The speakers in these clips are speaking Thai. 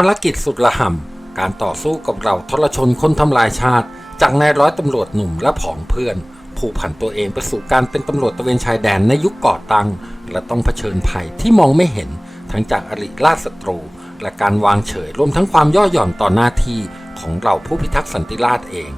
ภารกิจสุดระห่ำการต่อสู้กับเราทรชนคนทำลายชาติ จากนายร้อยตำรวจหนุ่มและผองเพื่อน ผู้ผันตัวเองไปสู่การเป็นตำรวจตะเวนชายแดนในยุคก่อตั้งและต้องเผชิญภัยที่มองไม่เห็น ทั้งจากอริราชศัตรู และการวางเฉยรวมทั้งความย่อหย่อนต่อหน้าที่ของเราผู้พิทักษ์สันติราษฎร์เอง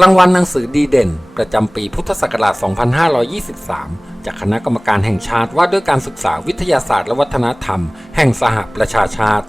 รางวัลหนังสือดีเด่น ประจำปีพุทธศักราช 2523 จากคณะกรรมการแห่งชาติว่าด้วยการศึกษาวิทยาศาสตร์และวัฒนธรรม แห่งสหประชาชาติ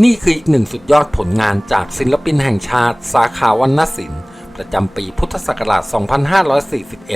นี่คืออีกหนึ่งสุดยอดผลงานจากศิลปินแห่งชาติ สาขาวรรณศิลป์ ประจำปีพุทธศักราช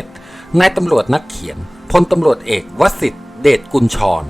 2541 นายตำรวจนักเขียน พลตำรวจเอกวสิทธิ์เดชกุลชร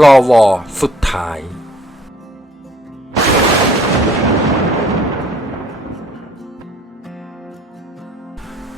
รอวอสุดท้าย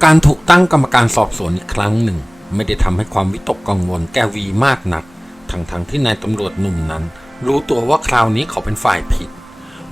การถูกตั้งกรรมการสอบสวนอีกครั้งหนึ่ง ไม่ได้ทำให้ความวิตกกังวลแกวีมากนัก ทั้งๆทที่นายตำรวจหนุ่มนั้น รู้ตัวว่าคราวนี้เขาเป็นฝ่ายผิด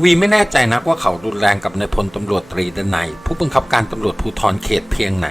วีไม่แน่ใจนักว่าเขารุนแรงกับนายพลตำรวจตรีดนัยผู้บังคับการตำรวจภูธรเขตเพียงไหน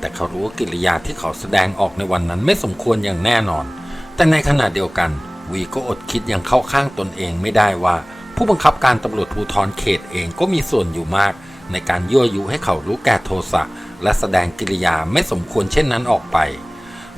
แต่เขารู้ว่ากิริยาที่เขาแสดงออกในวันนั้นไม่สมควรอย่างแน่นอน แต่ในขณะเดียวกัน วีก็อดคิดอย่างเข้าข้างตนเองไม่ได้ว่า ผู้บังคับการตำรวจภูธรเขตเองก็มีส่วนอยู่มาก ในการยั่วยุให้เขารู้แก่โทสะและแสดงกิริยาไม่สมควรเช่นนั้นออกไป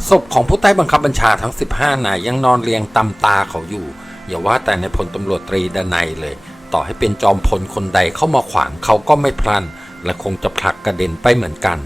ศพของผู้ใต้บังคับบัญชาทั้ง 15 นายยังนอนเรียงตำตาเขาอยู่ อย่าว่าแต่ในพลตำรวจตรีดนัยเลย ต่อให้เป็นจอมพลคนใดเข้ามาขวางเขาก็ไม่พลัน และคงจะผลักกระเด็นไปเหมือนกัน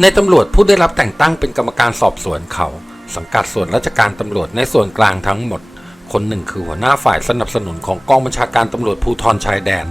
ในตำรวจผู้ได้รับแต่งตั้งเป็นกรรมการสอบสวนเขา สังกัดส่วนราชการตำรวจในส่วนกลางทั้งหมด คนหนึ่งคือหัวหน้าฝ่ายสนับสนุนของกองบัญชาการตำรวจภูธรชายแดน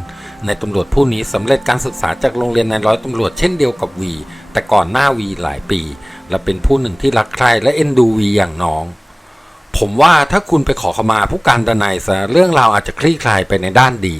ในตำรวจผู้นี้สำเร็จการศึกษาจากโรงเรียนนายร้อยตำรวจเช่นเดียวกับวี แต่ก่อนหน้าวีหลายปี และเป็นผู้หนึ่งที่รักใคร่และเอ็นดูวีอย่างน้อง ผมว่าถ้าคุณไปขอขมาผู้การดนัยซะเรื่องราวอาจจะคลี่คลายไปในด้านดี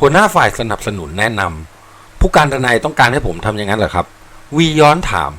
หัวหน้าฝ่ายสนับสนุนแนะนำผู้การดนัยต้องการให้ผมทำอย่างนั้นเหรอครับ วีย้อนถาม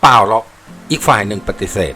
เปล่าหรอกอีกฝ่ายหนึ่งปฏิเสธ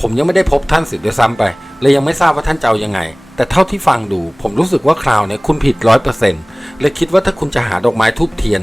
ผมยังไม่ได้พบท่านสิด้วยซ้ำไปเลยยังไม่ทราบว่าท่านจะเอายังไง แต่เท่าที่ฟังดู ผมรู้สึกว่าคราวเนี้ยคุณผิดร้อยเปอร์เซ็นต์เลยคิดว่าถ้าคุณจะหาดอกไม้ทูบเทียน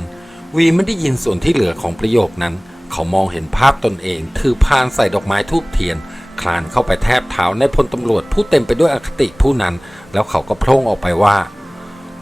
วีไม่ได้ยินส่วนที่เหลือของประโยคนั้น เขามองเห็นภาพตนเอง ถือพานใส่ดอกไม้ทูบเทียน คลานเข้าไปแทบเท้าในพลตำรวจผู้เต็มไปด้วยอคติผู้นั้น แล้วเขาก็พร่งออกไปว่า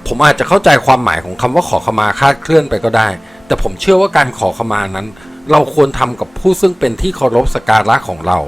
ผมอาจจะเข้าใจความหมายของคำว่าขอขมาคาดเคลื่อนไปก็ได้ แต่ผมเชื่อว่าการขอขมานั้น เราควรทำกับผู้ซึ่งเป็นที่เคารพสการะของเรา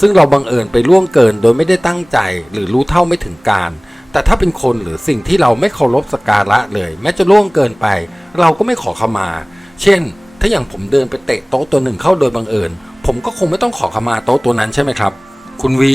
ซึ่งเราบังเอิญไปล่วงเกินโดยไม่ได้ตั้งใจ หรือรู้เท่าไม่ถึงการแต่ถ้าเป็นคนหรือสิ่งที่เราไม่เคารพสกการะเลย แม้จะล่วงเกินไป เราก็ไม่ขอขมา เช่น ถ้าอย่างผมเดินไปเตะโต๊ะตัวหนึ่งเข้าโดยบังเอิญ ผมก็คงไม่ต้องขอขมาโต๊ะตัวนั้นใช่ไหมครับ คุณวี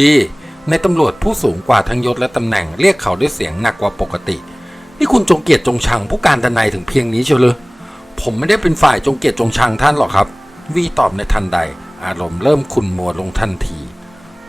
ในตำรวจผู้สูงกว่าทั้งยศและตำแหน่งเรียกเขาด้วยเสียงหนักกว่าปกติ นี่คุณจงเกียรติจงชังผู้การดนัยถึงเพียงนี้เชียวเลยผมไม่ได้เป็นฝ่ายจงเกียรติจงชังท่านหรอกครับ วีตอบในทันใด อารมณ์เริ่มขุ่นมัวลงทันที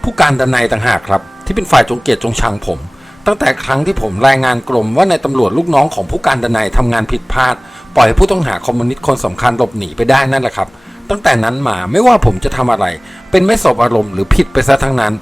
ผู้การดนัยต่างหากครับ ที่เป็นฝ่ายจงเกียรติจงชังผม ตั้งแต่ครั้งที่ผมรายงานกรมว่าในายตำรวจลูกน้องของผู้การดนัยทำงานผิดพลาด ปล่อยผู้ต้องหาคอมมิวนิสต์คนสำคัญหลบหนีไปได้นั่นแหละครับ ตั้งแต่นั้นมาไม่ว่าผมจะทำอะไร เป็นไม่สบอารมณ์หรือผิดไปซะทั้งนั้น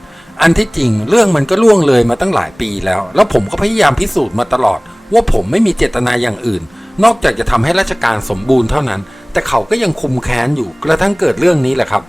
อันที่จริงเรื่องมันก็ล่วงเลยมาตั้งหลายปีแล้ว แล้วผมก็พยายามพิสูจน์มาตลอด ว่าผมไม่มีเจตนาอย่างอื่น นอกจากจะทำให้ราชการสมบูรณ์เท่านั้น แต่เขาก็ยังคุมแค้นอยู่กระทั่งเกิดเรื่องนี้แหละครับ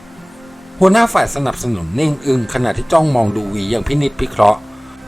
หัวหน้าฝ่ายสนับสนุนนิ่งอึงขณะที่จ้องมองดูวีอย่างพินิจพิเคราะห์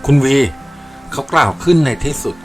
คุณวีเขากล่าวขึ้นในที่สุด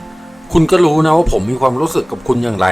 คุณก็รู้นะว่าผมมีความรู้สึกกับคุณอย่างไร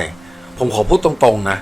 ผมขอพูดตรงๆนะ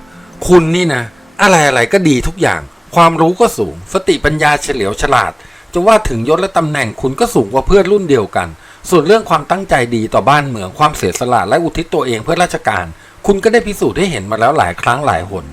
คุณนี่นะ อะไรอะไรก็ดีทุกอย่าง ความรู้ก็สูง สติปัญญาเฉลียวฉลาด จะว่าถึงยศและตำแหน่งคุณก็สูงกว่าเพื่อนรุ่นเดียวกัน ส่วนเรื่องความตั้งใจดีต่อบ้านเมืองความเสียสละและอุทิศตัวเองเพื่อราชการ คุณก็ได้พิสูจน์ให้เห็นมาแล้วหลายครั้งหลายหน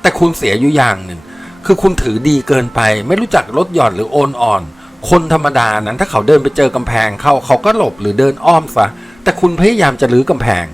แต่คุณเสียอยู่อย่างหนึ่ง คือคุณถือดีเกินไป ไม่รู้จักลดหย่อนหรือโอนอ่อน คนธรรมดานั้นถ้าเขาเดินไปเจอกำแพงเข้าเขาก็หลบหรือเดินอ้อมซะแต่คุณพยายามจะรื้อกำแพง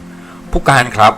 ผู้การครับ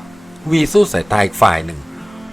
วีสู้สายตาอีกฝ่ายหนึ่ง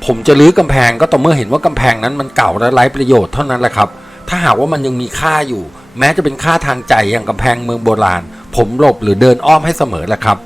ผมจะรื้อกำแพงก็ต่อเมื่อเห็นว่ากำแพงนั้นมันเก่าและไร้ประโยชน์เท่านั้นแหละครับ ถ้าหากว่ามันยังมีค่าอยู่ แม้จะเป็นค่าทางใจอย่างกำแพงเมืองโบราณ ผมหลบหรือเดินอ้อมให้เสมอแหละครับ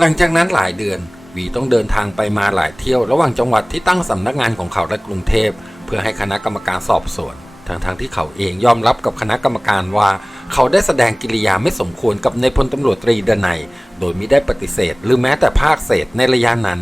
หลังจากนั้นหลายเดือนวีต้องเดินทางไปมาหลายเที่ยวระหว่างจังหวัดที่ตั้งสำนักงานของเขาและกรุงเทพ เพื่อให้คณะกรรมการสอบสวนทั้งทางๆที่เขาเองยอมรับกับคณะกรรมการว่า เขาได้แสดงกิริยาไม่สมควรกับในายพลตำรวจตรีดนัยโดยมิได้ปฏิเสธ หรือแม้แต่ภาคเศษในระยะนั้น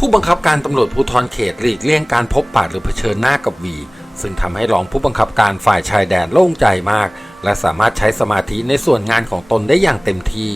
ผู้บังคับการตำรวจภูธรเขตหลีกเลี่ยงการพบปะหรือเผชิญหน้ากับวี ซึ่งทำให้รองผู้บังคับการฝ่ายชายแดนโล่งใจมาก และสามารถใช้สมาธิในส่วนงานของตนได้อย่างเต็มที่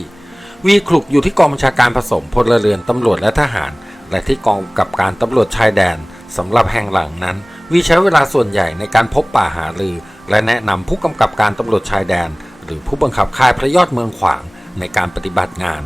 วีคลุกอยู่ที่กองบัญชาการผสมพลเรือนตำรวจและทหาร และที่กองกับการตำรวจชายแดนสำหรับแห่งหลังนั้น วีใช้เวลาส่วนใหญ่ในการพบป่าหารือ และแนะนำผู้กำกับการตำรวจชายแดน หรือผู้บังคับค่ายพระยอดเมืองขวางในการปฏิบัติงาน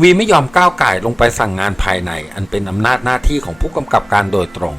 วีไม่ยอมก้าวไก่ลงไปสั่งงานภายใน อันเป็นอำนาจหน้าที่ของผู้กำกับการโดยตรง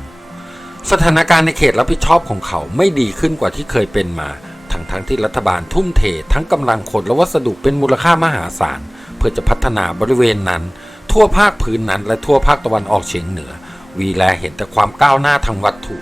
สถานการณ์ในเขตรับผิดชอบของเขาไม่ดีขึ้นกว่าที่เคยเป็นมา ทั้งทั้งที่รัฐบาลทุ่มเท ทั้งกำลังคนและวัสดุเป็นมูลค่ามหาศาล เพื่อจะพัฒนาบริเวณนั้น ทั่วภาคพื้นนั้น และทั่วภาคตะวันออกเฉียงเหนือ วีแลเห็นแต่ความก้าวหน้าทางวัตถุ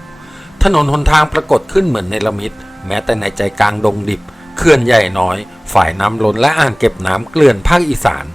ถนนหนทางปรากฏขึ้นเหมือนในละมิดแม้แต่ในใจกลางดงดิบเขื่อนใหญ่น้อย ฝ่ายน้ำล้นและอ่างเก็บน้ำเกลื่อนภาคอีสาน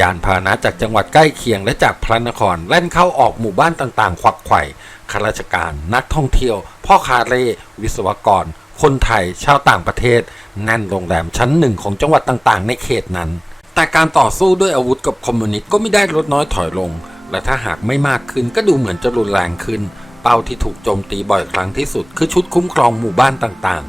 ยานพาหนะจากจังหวัดใกล้เคียงและจากพระนครแล่นเข้าออกหมู่บ้านต่างๆ ควักไข่ข้าราชการ นักท่องเที่ยว พ่อค้าเร่วิศวกร คนไทย ชาวต่างประเทศ แน่นโรงแรมชั้นหนึ่งของจังหวัดต่างๆ ในเขตนั้น แต่การต่อสู้ด้วยอาวุธกับคอมมิวนิสต์ก็ไม่ได้ลดน้อยถอยลง และถ้าหากไม่มากขึ้นก็ดูเหมือนจะรุนแรงขึ้น เป้าที่ถูกโจมตีบ่อยครั้งที่สุด คือชุดคุ้มครองหมู่บ้านต่าง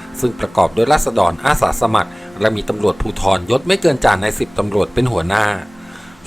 ๆ ซึ่งประกอบด้วยราษฎรอาสาสมัคร และมีตำรวจภูธรยศไม่เกินจ่าในสิบตำรวจเป็นหัวหน้า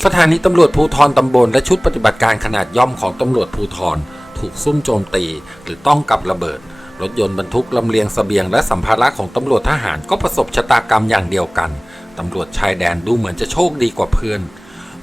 สถานีตำรวจภูธรตำบลและชุดปฏิบัติการขนาดย่อมของตำรวจภูธรถูกซุ่มโจมตี หรือต้องกับระเบิด รถยนต์บรรทุกลำเลียงเสบียงและสัมภาระของตำรวจทหารก็ประสบชะตากรรมอย่างเดียวกัน ตำรวจชายแดนดูเหมือนจะโชคดีกว่าเพื่อน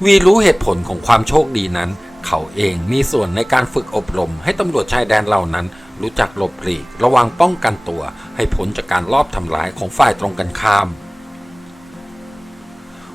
วีรู้เหตุผลของความโชคดีนั้น เขาเองมีส่วนในการฝึกอบรม ให้ตำรวจชายแดนเหล่านั้น รู้จักหลบหลีก ระวังป้องกันตัว ให้พ้นจากการลอบทำร้ายของฝ่ายตรงกันข้าม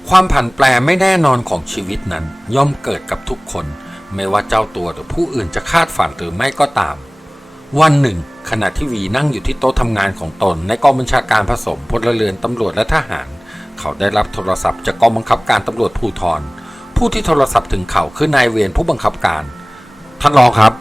ความผันแปรไม่แน่นอนของชีวิตนั้น ย่อมเกิดกับทุกคน ไม่ว่าเจ้าตัวหรือผู้อื่นจะคาดฝันหรือไม่ก็ตาม วันหนึ่ง ขณะที่วีนั่งอยู่ที่โต๊ะทำงานของตนในกองบัญชาการผสมพลเรือนตำรวจและทหาร เขาได้รับโทรศัพท์จากกองบังคับการตำรวจภูธรผู้ที่โทรศัพท์ถึงเขาคือนายเวรผู้บังคับการท่านรองครับ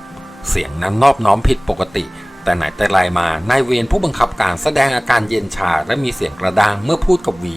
เสียงนั้นนอบน้อมผิดปกติ แต่ไหนแต่ไรมานายเวรผู้บังคับการแสดงอาการเย็นชาและมีเสียงกระด้างเมื่อพูดกับวี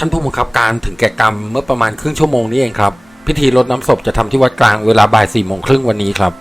ท่านผู้บังคับการถึงแก่กรรมเมื่อประมาณครึ่งชั่วโมงนี้เองครับ พิธีรดน้ำศพจะทำที่วัดกลางเวลาบ่ายสี่โมงครึ่งวันนี้ครับ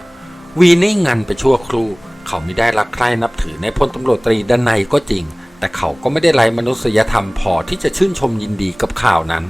วีนิ่งงันไปชั่วครู่ เขาไม่ได้รักใคร่นับถือในพลตำรวจตรีด้านในก็จริง แต่เขาก็ไม่ได้ไรมนุษยธรรมพอที่จะชื่นชมยินดีกับข่าวนั้น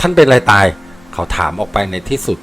ท่านเป็นไรตาย เขาถามออกไปในที่สุด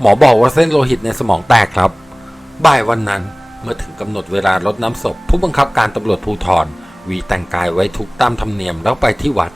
หมอบอกว่าเส้นโลหิตในสมองแตกครับบ่ายวันนั้นเมื่อถึงกำหนดเวลารดน้ำศพ ผู้บังคับการตำรวจภูธรวีแต่งกายไว้ทุกตามธรรมเนียมแล้วไปที่วัด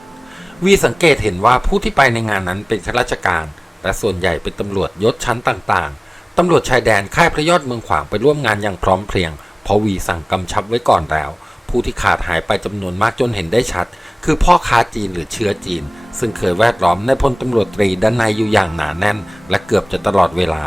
วีสังเกตเห็นว่าผู้ที่ไปในงานนั้นเป็นข้าราชการและส่วนใหญ่เป็นตำรวจยศชั้นต่างๆ ตำรวจชายแดนค่ายพระยอดเมืองขวางไปร่วมงานอย่างพร้อมเพรียง เพราะวีสั่งกำชับไว้ก่อนแล้ว ผู้ที่ขาดหายไปจำนวนมากจนเห็นได้ชัด คือพ่อค้าจีนหรือเชื้อจีน ซึ่งเคยแวดล้อมในพลตำรวจตรีด้านในอยู่อย่างหนาแน่น และเกือบจะตลอดเวลา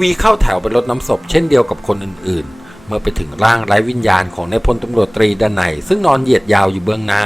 วีเข้าแถวไปรดน้ำศพเช่นเดียวกับคนอื่นๆ เมื่อไปถึงร่างไร้วิญญาณของนายพลตำรวจตรีด้านในซึ่งนอนเหยียดยาวอยู่เบื้องหน้า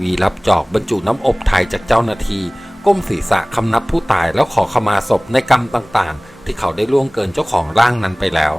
วีรับจอกบรรจุน้ำอบไทยจากเจ้าหน้าที่ก้มศีรษะคำนับผู้ตายแล้วขอขมาศพในกรรมต่างๆ ที่เขาได้ล่วงเกินเจ้าของร่างนั้นไปแล้ว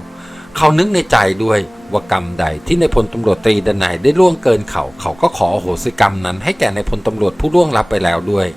เขานึกในใจด้วยว่ากรรมใดที่ในพลตำรวจตรีดนัยได้ล่วงเกินเขา เขาก็ขอโหสิกรรมนั้นให้แก่ในพลตำรวจผู้ล่วงลับไปแล้วด้วย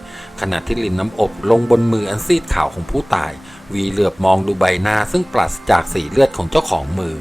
ขณะที่ลินน้ำอบลงบนมืออันซีดขาวของผู้ตาย วีเหลือบมองดูใบหน้าซึ่งปราศจากสีเลือดของเจ้าของมือ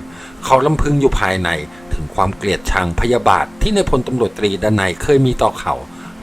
เขาลำพึงอยู่ภายใน ถึงความเกลียดชังพยาบาทที่นายพลตำรวจตรีดนัยเคยมีต่อเขา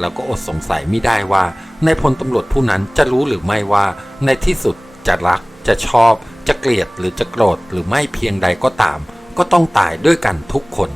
แล้วก็อดสงสัยไม่ได้ว่านายพลตำรวจผู้นั้นจะรู้หรือไม่ว่า ในที่สุดจะรัก จะชอบ จะเกลียดหรือจะโกรธหรือไม่เพียงใดก็ตาม ก็ต้องตายด้วยกันทุกคน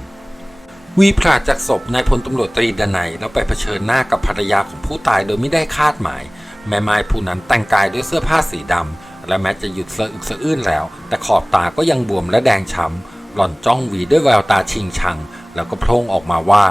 วีพลาดจากศพนายพลตำรวจตรีดนัยแล้วไปเผชิญหน้ากับภรรยาของผู้ตายโดยไม่ได้คาดหมาย แม่ไม้ผู้นั้นแต่งกายด้วยเสื้อผ้าสีดำและแม้จะหยุดสะอึกสะอื้นแล้ว แต่ขอบตาก็ยังบวมและแดงช้ำ หล่อนจ้องวีด้วยแววตาชิงชัง แล้วก็พล่งออกมาว่า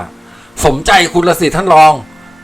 สมใจคุณละสิท่านรอง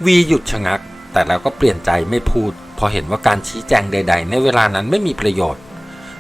วีหยุดชะงัก แต่แล้วก็เปลี่ยนใจไม่พูดพราะเห็นว่าการชี้แจงใด ๆ ในเวลานั้นไม่มีประโยชน์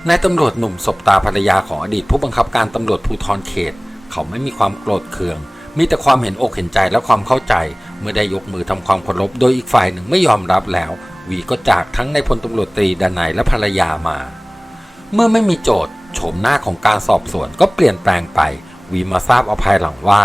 นายตำรวจหนุ่มสบตาภรรยาของอดีตผู้บังคับการตำรวจภูธรเขต เขาไม่มีความโกรธเคือง มีแต่ความเห็นอกเห็นใจและความเข้าใจ เมื่อได้ยกมือทำความเคารพโดยอีกฝ่ายหนึ่งไม่ยอมรับแล้ว วีก็จากทั้งในพลตำรวจตรีดานายและภรรยามา เมื่อไม่มีโจทย์ โฉมหน้าของการสอบสวนก็เปลี่ยนแปลงไป วีมาทราบเอาภายหลังว่า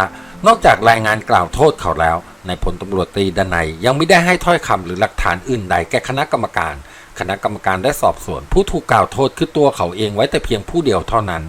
นอกจากรายงานกล่าวโทษเขาแล้วนายพลตำรวจตรีดนัยยังไม่ได้ให้ถ้อยคำหรือหลักฐานอื่นใดแก่คณะกรรมการ คณะกรรมการได้สอบสวน ผู้ถูกกล่าวโทษคือตัวเขาเองไว้แต่เพียงผู้เดียวเท่านั้น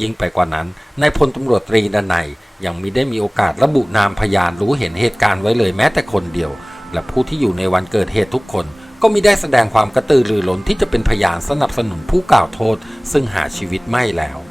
ยิ่งไปกว่านั้นนายพลตำรวจตรีดนัยยังมิได้มีโอกาสระบุนามพยานรู้เห็นเหตุการณ์ไว้เลยแม้แต่คนเดียว และผู้ที่อยู่ในวันเกิดเหตุทุกคน ก็มิได้แสดงความกระตือรือร้นที่จะเป็นพยานสนับสนุนผู้กล่าวโทษ ซึ่งหาชีวิตไม่แล้ว